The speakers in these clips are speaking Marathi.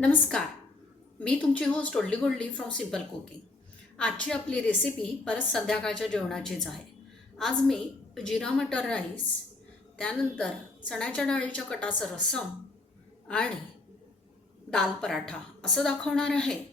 नमस्कार. मी तुमची host Ollie Goldie from simple cooking आजची आपली रेसिपी परत संध्याकाळच्या जेवणाचीच आहे. आज मी जिरा मटर राईस त्यानंतर चण्याच्या डाळीच्या कटाचं रसम आणि दाल पराठा असं दाखवणार आहे.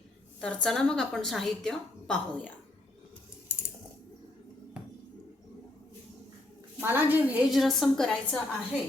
तर चला मग आपण साहित्य पाहूया. मला जे व्हेज रसम करायचं आहे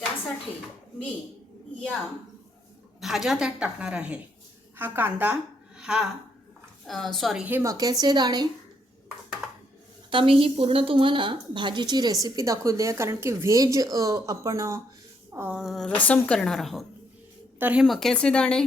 त्यासाठी मी या भाज्या त्यात टाकणार आहे. हा कांदा हा सॉरी हे मक्याचे दाणे. आता मी ही पूर्ण तुम्हाला भाजीची रेसिपी दाखवली आहे कारण की व्हेज आपण रसम करणार आहोत. तर हे मक्याचे दाणे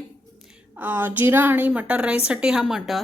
जिरा आणि मटर राईससाठी हा मटर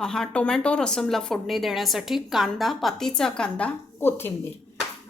हा टोमॅटो रसमला फोडणी देण्यासाठी कांदा पातीचा कांदा कोथिंबीर.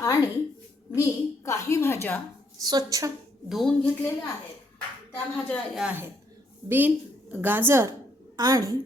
आणि मी काही भाज्या स्वच्छ धुवून घेतलेल्या आहेत. त्या भाज्या या आहेत. बीन गाजर आणि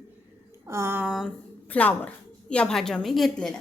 फ्लावर या भाज्या मी घेतलेल्या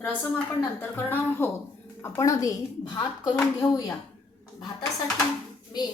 रसम आपण नंतर करणार आहोत. आपण आधी भात करून घेऊया. भातासाठी मी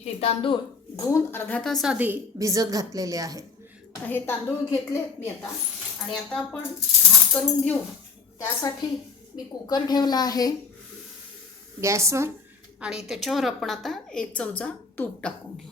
हे तांदूळ दोन अर्धा तास आधी भिजत घातलेले आहेत. तर हे तांदूळ घेतले मी आता. आणि आता आपण भात करून घेऊ. त्यासाठी मी कुकर ठेवला आहे गॅसवर. आणि त्याच्यावर आपण आता एक चमचा तूप टाकून घेऊ.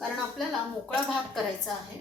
कारण आपल्याला मोकळा भात करायचा आहे.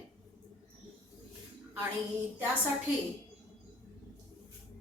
आणि त्यासाठी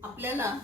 आपल्याला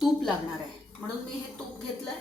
तूप लागणार आहे. म्हणून मी हे तूप घेतलं आहे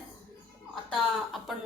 आता आपण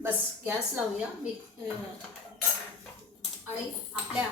बस गॅस लावूया. मी आणि आपल्या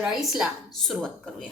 राईसला सुरुवात करूया.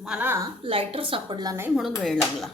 मला लायटर सापडला नाही म्हणून वेळ लागला.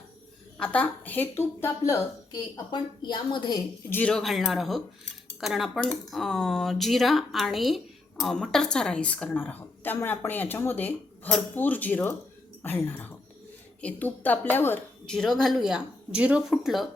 आता हे तूप तापलं की आपण यामध्ये जिरं घालणार आहोत. कारण आपण जिरा आणि मटरचा राईस करणार आहोत. त्यामुळे आपण याच्यामध्ये भरपूर जिरं घालणार आहोत. हे तूप तापल्यावर जिरं घालूया. जिरं फुटलं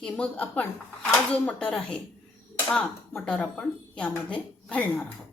की मग आपण हा जो मटर आहे हा मटर आपण यामध्ये घालणार आहोत.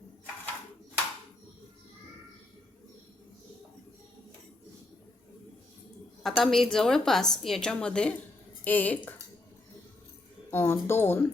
आता मी जवळपास याच्यामध्ये एक दोन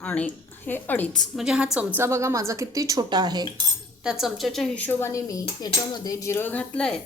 आणि हे अडीच. म्हणजे हा चमचा बघा माझा किती छोटा आहे. त्या चमच्याच्या हिशोबाने मी याच्यामध्ये जिरं घातलं आहे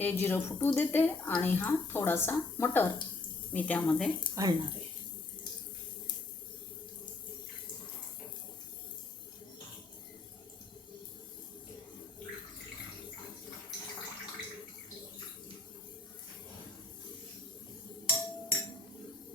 हे जिरं फुटू देते आणि हा थोडासा मटर मी त्यामध्ये घालणार आहे.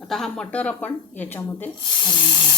आता हा मटर आपण याच्यामध्ये घालून घेऊ.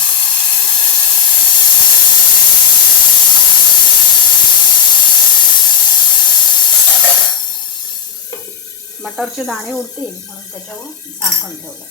मटरचे दाणे उडतील म्हणून त्याच्यावर झाकण ठेवलं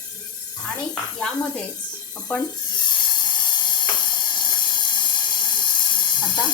आणि यामध्ये आपण आता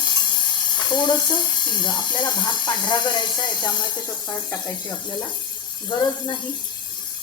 थोडंसं हिंग आपल्याला भात पांढरा करायचा आहे त्यामुळे त्याच्यात हळद टाकायची आपल्याला गरज नाही.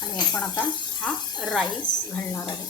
आणि आपण आता हा राईस घालणार आहे.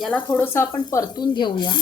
याला थोडंसं आपण परतून घेऊया.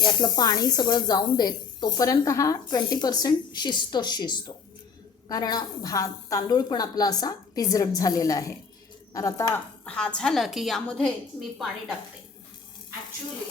यातलं पाणी सगळं जाऊन देत तोपर्यंत हा ट्वेंटी पर्सेंट शिजतो शिजतो. कारण भात तांदूळ पण आपला असा पिजरट झालेला आहे. तर आता हा झाला की यामध्ये मी पाणी टाकते. ॲक्च्युली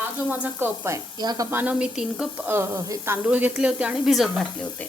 हा जो माझा कप आहे या कपानं मी तीन कप हे तांदूळ घेतले होते आणि भिजत घातले होते.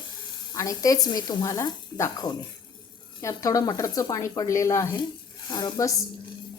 आणि तेच मी तुम्हाला दाखवले. यात थोडं मटरचं पाणी पडलेलं आहे. बस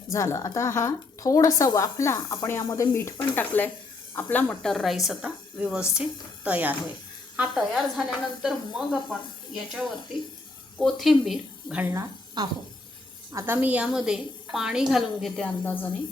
झालं. आता हा थोडासा वाफला आपण यामध्ये मीठ पण टाकलं आहे आपला मटर राईस आता व्यवस्थित तयार होईल. हा तयार झाल्यानंतर मग आपण याच्यावरती कोथिंबीर घालणार आहोत. आता मी यामध्ये पाणी घालून घेते अंदाजाने.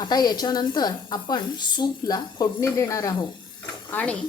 आता याच्यानंतर आपण सूपला फोडणी देणार आहोत आणि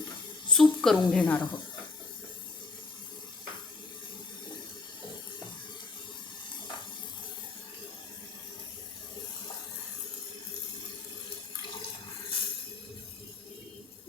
सूप करून घेणार आहोत.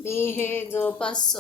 मी हे जवळपास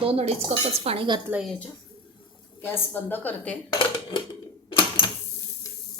दोन अडीच कपच पाणी घातलं आहे याच्यात. गॅस बंद करते.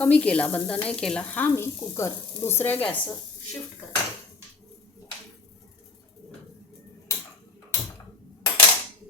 कमी केला बंद नाही केला हा मी कुकर दुसऱ्या गॅसवर शिफ्ट करते.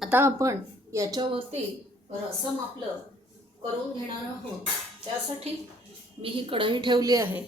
आता आपण याच्यावरती रसम आपलं करून घेणार आहोत. त्यासाठी मी ही कढई ठेवली आहे.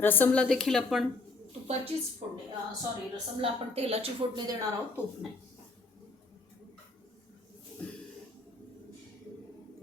रसमला देखील आपण तुपाचीच फोडणी सॉरी रसमला आपण तेलाची फोडणी देणार आहोत तूप नाही.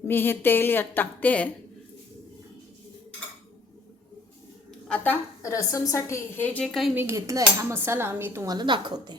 मी हे तेल यात टाकते. आहे आता रसमसाठी हे जे काही मी घेतलं आहे हा मसाला मी तुम्हाला दाखवते.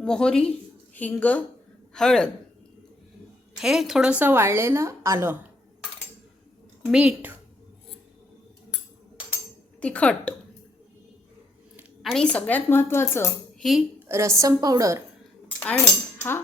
मोहरी हिंग हळद हे थोडंसं वाळलेलं आलं. मीठ तिखट आणि सगळ्यात महत्त्वाचं ही रस्सम पावडर आणि हा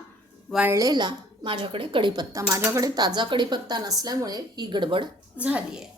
वाळलेला माझ्याकडे कढीपत्ता. माझ्याकडे ताजा कढीपत्ता नसल्यामुळे ही गडबड झाली आहे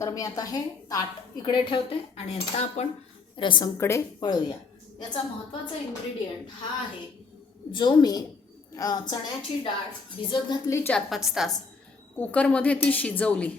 तर मी आता हे ताट इकडे ठेवते आणि आता आपण रसमकडे वळूया. याचा महत्त्वाचा इन्ग्रेडियंट हा आहे जो मी चण्याची डाळ भिजत घातली चार पाच तास. कुकरमध्ये ती शिजवली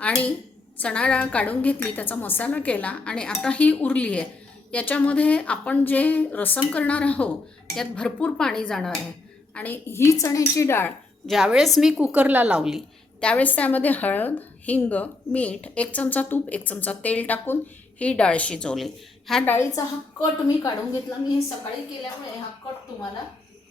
आणि चणा डाळ काढून घेतली त्याचा मसाला केला आणि आता ही उरली आहे. याच्यामध्ये आपण जे रसम करणार आहोत यात भरपूर पाणी जाणार आहे. आणि ही चण्याची डाळ ज्यावेळेस मी कुकरला लावली त्यावेळेस त्यामध्ये हळद हिंग मीठ एक चमचा तूप एक चमचा तेल टाकून ही डाळ शिजवली. ह्या डाळीचा हा कट मी काढून घेतला. मी हे सकाळी केल्यामुळे हा कट तुम्हाला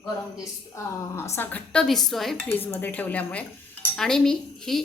गरम दिस असा घट्ट दिसतो आहे फ्रीजमध्ये ठेवल्यामुळे. आणि मी ही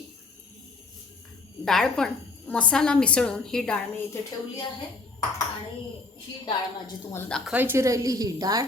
डाळ पण मसाला मिसळून ही डाळ मी इथे ठेवली आहे. आणि ही डाळ माझी तुम्हाला दाखवायची राहिली ही डाळ.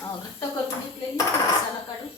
घट्ट करून घेतलेली मसाला काढून.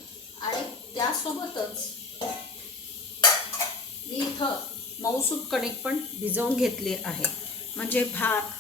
आणि त्यासोबतच मी इथं मऊसूत कणिक पण भिजवून घेतली आहे. म्हणजे भात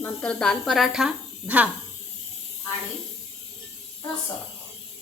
नंतर दाल पराठा भात आणि रसम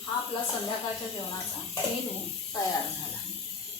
हा आपला संध्याकाळच्या जेवणाचा मेनू तयार झाला.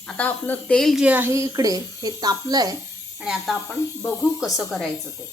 आता आपलं तेल जे आहे इकडे हे तापलं आहे आणि आता आपण बघू कसं करायचं ते.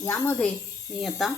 यामध्ये मी आता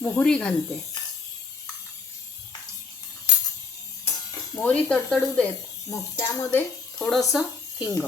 मोहरी घालते. मोहरी तडतडू देत. मग त्यामध्ये थोडंसं हिंग.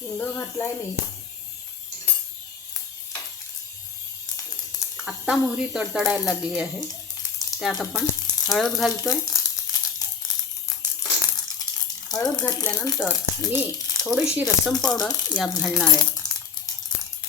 हिंग घातलाय मी. आत्ता मोहरी तडतडायला लागली आहे. त्यात आपण हळद घालतोय. हळद घातल्यानंतर मी थोडीशी रसम पावडर यात घालणार आहे.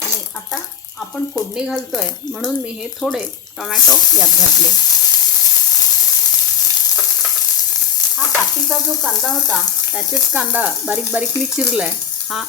आणि आता आपण फोडणी घालतोय म्हणून मी हे थोडे टोमॅटो यात घातले. हा पातीचा जो कांदा होता त्याचेच कांदा बारीक बारीक मी चिरला आहे हा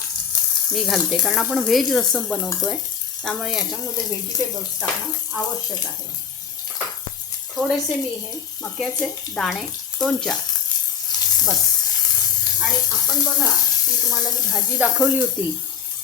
मी घालते कारण आपण व्हेज रसम बनवतो आहे त्यामुळे याच्यामध्ये व्हेजिटेबल्स टाकणं आवश्यक आहे. थोडेसे मी हे मक्याचे दाणे दोन चार बस. आणि आपण बघा मी तुम्हाला ही भाजी दाखवली होती.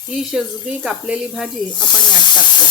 ही शेजगी कापलेली भाजी आपण यात टाकतो.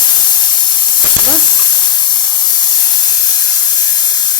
बस.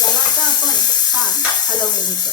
याला आता आपण छान हलवून घेतो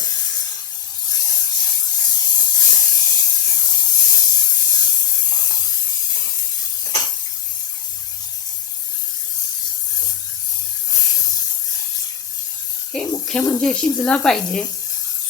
हे मुख्य म्हणजे शिजलं पाहिजे.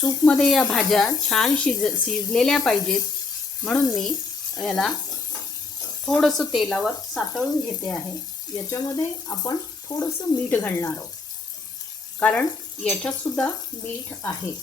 सूपमध्ये या भाज्या छान शिज शिजलेल्या पाहिजेत. म्हणून मी याला थोडंसं तेलावर सातळून घेते आहे. याच्यामध्ये आपण थोडंसं मीठ घालणार आहोत. कारण याच्यातसुद्धा मीठ आहे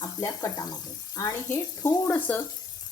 आपल्या कटामध्ये. आणि हे थोडंसं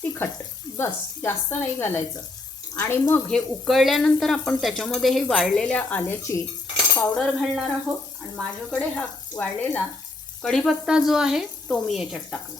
तिखट. बस जास्त नाही घालायचं. आणि मग हे उकळल्यानंतर आपण त्याच्यामध्ये हे वाळलेल्या आल्याची पावडर घालणार आहोत. आणि माझ्याकडे हा वाळलेला कढीपत्ता जो आहे तो मी याच्यात टाकला.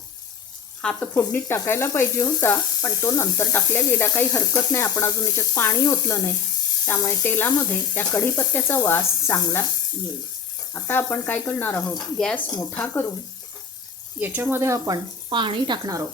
हा तर फोडणीत टाकायला पाहिजे होता पण तो नंतर टाकल्या गेला काही हरकत नाही. आपण अजून याच्यात पाणी ओतलं नाही. त्यामुळे तेलामध्ये त्या कढीपत्त्याचा वास चांगला येईल. आता आपण काय करणार आहोत? गॅस मोठा करून याच्यामध्ये आपण पाणी टाकणार आहोत.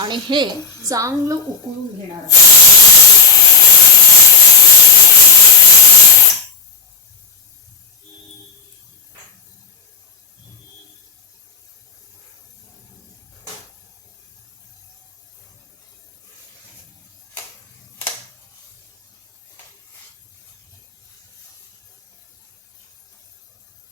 आणि हे चांगलं उकळून घेणार आहे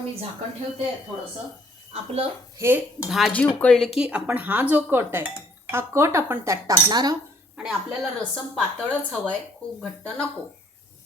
मी झाकण ठेवते थोडंसं. आपलं हे भाजी उकळली की आपण हा जो कट आहे हा कट आपण त्यात टाकणार आहोत. आणि आपल्याला रसम पातळच हवं आहे खूप घट्ट नको.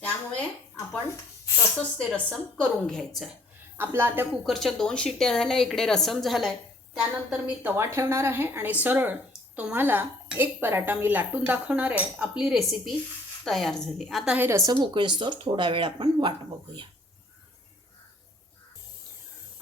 त्यामुळे आपण तसंच ते रसम करून घ्यायचं आहे आपला आता कुकरच्या दोन शिट्ट्या झाल्या इकडे रसम झाला आहे त्यानंतर मी तवा ठेवणार आहे आणि सरळ तुम्हाला एक पराठा मी लाटून दाखवणार आहे. आपली रेसिपी तयार झाली. आता हे रसम उकळीस्तोर थोडा वेळ आपण वाट बघूया.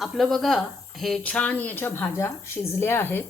आपलं बघा हे छान याच्या भाज्या शिजल्या आहेत.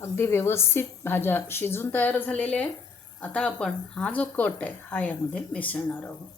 अगदी व्यवस्थित भाज्या शिजून तयार झालेल्या आहेत. आता आपण हा जो कट आहे हा यामध्ये मिसळणार आहोत.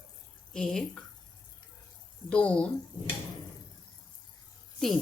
एक दोन तीन.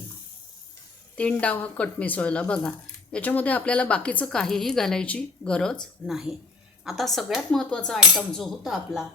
तीन डाव हा कट मिसळला बघा. याच्यामध्ये आपल्याला बाकीचं काहीही घालायची गरज नाही. आता सगळ्यात महत्त्वाचा आयटम जो होता आपला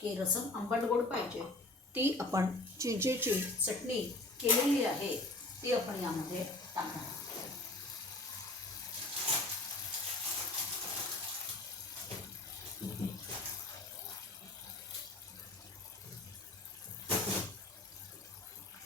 की रसम आंबट गोड पाहिजे ती आपण चिंचेची चटणी केलेली आहे ती आपण यामध्ये टाकणार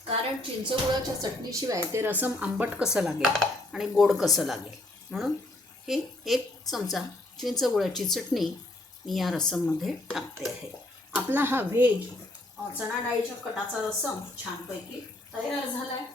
कारण चिंचगुळाच्या चटणीशिवाय ते रसम आंबट कसं लागेल आणि गोड कसं लागेल? म्हणून हे एक चमचा चिंचगुळाची चटणी मी या रसममध्ये टाकते आहे. आपला हा व्हेज चणा डाळीच्या कटाचा रसम छानपैकी तयार झाला आहे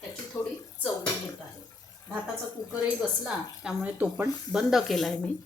त्याची थोडी चवणी घेत आहे. भाताचा कुकरही बसला त्यामुळे तो पण बंद केला आहे मी.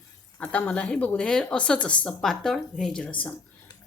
आता मला हे बघू दे हे असंच असतं पातळ व्हेज रसम.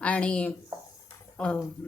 आणि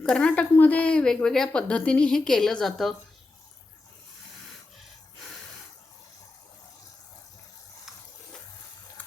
कर्नाटकमध्ये वेगवेगळ्या पद्धतीने हे केलं जातं.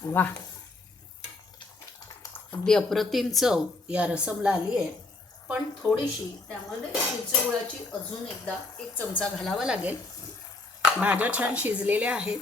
वा अगदी अप्रतिम चव या रसमला आली आहे पण थोडीशी त्यामध्ये चिंचगुळाची अजून एकदा एक चमचा घालावा लागेल. भाज्या छान शिजलेल्या आहेत.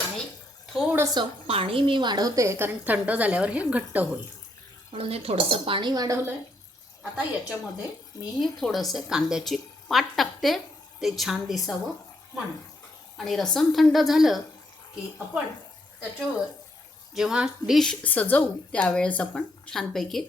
आणि थोडंसं पाणी मी वाढवते कारण थंड झाल्यावर हे घट्ट होईल. म्हणून हे थोडंसं पाणी वाढवलं आहे आता याच्यामध्ये मी हे थोडंसं कांद्याची पाट टाकते. ते छान दिसावं म्हणून. आणि रसम थंड झालं की आपण त्याच्यावर जेव्हा डिश सजवू त्यावेळेस आपण छानपैकी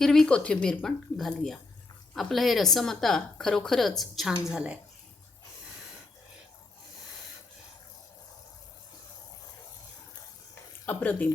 हिरवी कोथिंबीर पण घालूया. आपलं हे रसम आता खरोखरच छान झालं आहे अप्रतिम.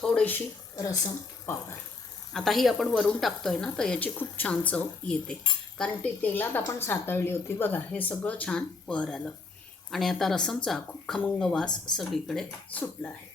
थोडीशी रसम पावडर. आता ही आपण वरून टाकतोय ना तर याची खूप छान चव येते. कारण ती तेलात आपण सातळली होती बघा हे सगळं छान वर आलं. आणि आता रसमचा खूप खमंग वास सगळीकडे सुटला आहे.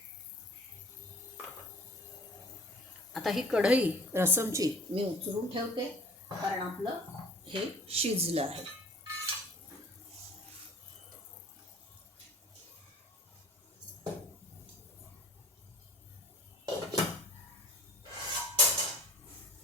आता ही कढई रसमची मी उचलून ठेवते कारण आपलं हे शिजलं आहे.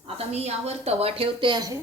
आता मी यावर तवा ठेवते आहे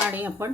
आणि आपण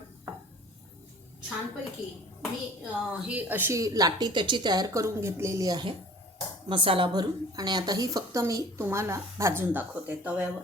छानपैकी मी ही अशी लाटी त्याची तयार करून घेतलेली आहे मसाला भरून. आणि आता ही फक्त मी तुम्हाला भाजून दाखवते तव्यावर.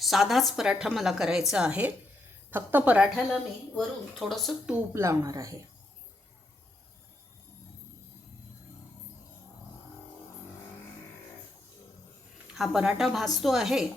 साधाच पराठा मला करायचा आहे. फक्त पराठ्याला मी वरून थोडंसं तूप लावणार आहे. हा पराठा भाजतो आहे.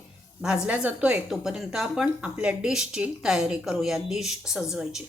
भाजला आहे तोपर्यंत आपण आपल्या डिशची तयारी करूया डिश सजवायची.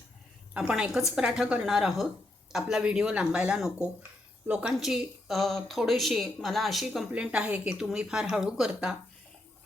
आपण एकच पराठा करणार आहोत. आपला व्हिडिओ लांबायला नको. लोकांची थोडीशी मला अशी कंप्लेंट आहे की तुम्ही फार हळू करता.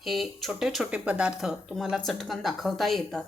हे छोटे छोटे पदार्थ तुम्हाला चटकन दाखवता येतात.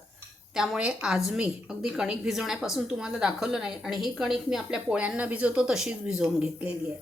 त्यामुळे आज मी अगदी कणिक भिजवण्यापासून तुम्हाला दाखवलं नाही आणि ही कणिक मी आपल्या पोळ्यांना भिजवतो तशीच भिजवून घेतलेली आहे.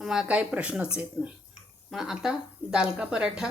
मला काही प्रश्नच येत नाही. मग आता दाल का पराठा?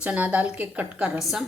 चना दाल के कटका रसम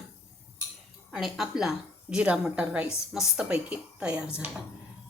आणि आपला जिरा मटर राईस मस्तपैकी तयार झाला.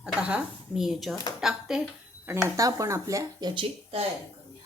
आता हा मी याच्यावर टाकते आणि आता आपण आपल्या याची तयारी करूया.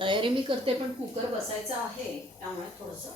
तयारी मी करते पण कुकर बसायचा आहे त्यामुळे थोडंसं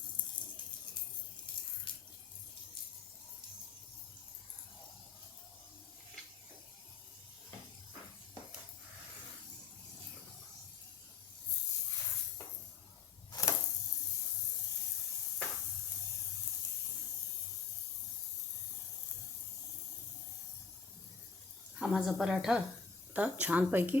माझा पराठा आता छानपैकी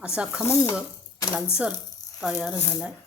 असा खमंग लालसर तयार झाला आहे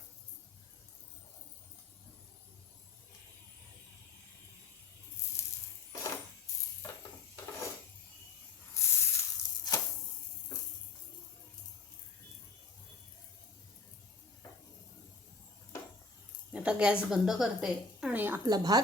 आता गॅस बंद करते आणि आपला भात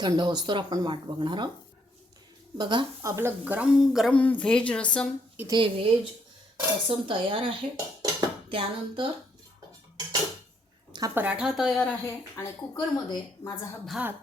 थंड होस्तोवर आपण वाट बघणार आहोत. बघा आपलं गरम गरम व्हेज रसम इथे व्हेज रसम तयार आहे. त्यानंतर हा पराठा तयार आहे आणि कुकरमध्ये माझा हा भात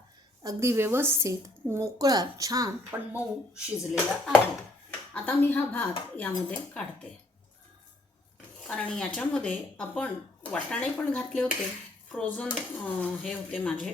अगदी व्यवस्थित मोकळा छान पण मऊ शिजलेला आहे. आता मी हा भात यामध्ये काढते. कारण याच्यामध्ये आपण वाटाणे पण घातले होते. फ्रोझन हे होते माझे.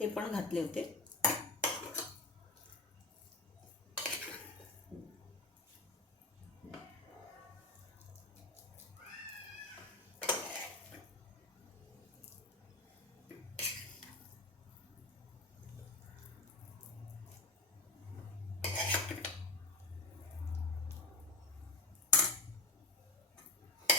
ते पण घातले होते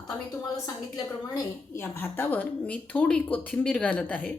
आता मी तुम्हाला सांगितल्याप्रमाणे या भातावर मी थोडी कोथिंबीर घालत आहे.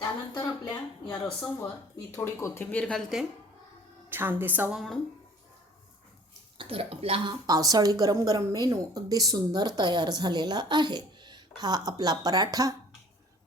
त्यानंतर आपल्या या रसमवर मी थोडी कोथिंबीर घालते. छान दिसावा म्हणून. तर आपला हा पावसाळी गरम गरम मेनू अगदी सुंदर तयार झालेला आहे. हा आपला पराठा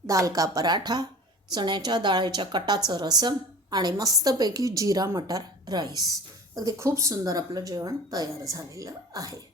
दाल का पराठा चण्याच्या डाळीच्या कटाचं रसम आणि मस्तपैकी जिरा मटार राईस. अगदी खूप सुंदर आपलं जेवण तयार झालेलं आहे.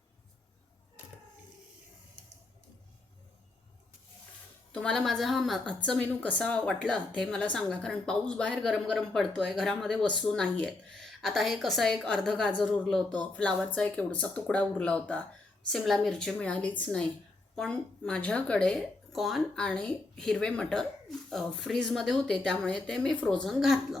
तुम्हाला माझा हा आजचा मेनू कसा वाटला ते मला सांगा कारण पाऊस बाहेर गरम गरम पडतो आहे घरामध्ये वस्तू नाही आहेत आता हे कसं एक अर्ध गाजर उरलं होतं फ्लावरचा एक एवढासा तुकडा उरला होता सिमला मिरची मिळालीच नाही. पण माझ्याकडे कॉर्न आणि हिरवे मटर फ्रीजमध्ये होते त्यामुळे ते मी फ्रोझन घातलं.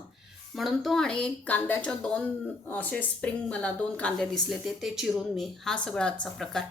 म्हणून तो आणि एक कांद्याच्या दोन असे स्प्रिंग मला दोन कांदे दिसले ते ते चिरून मी हा सगळा आजचा प्रकार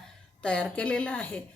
तयार केलेला आहे.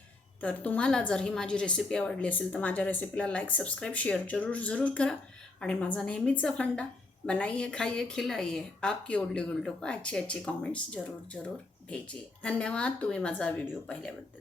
तर तुम्हाला जर ही माझी रेसिपी आवडली असेल तर माझ्या रेसिपीला लाईक सबस्क्राईब शेअर जरूर जरूर करा. आणि माझा नेहमीचा फंडा बनाइए खाइए खिलाइए आपकी ओढली गुल्डो को अच्छी अच्छी कॉमेंट्स जरूर जरूर भेजिए. धन्यवाद तुम्ही माझा व्हिडिओ पाहिल्याबद्दल.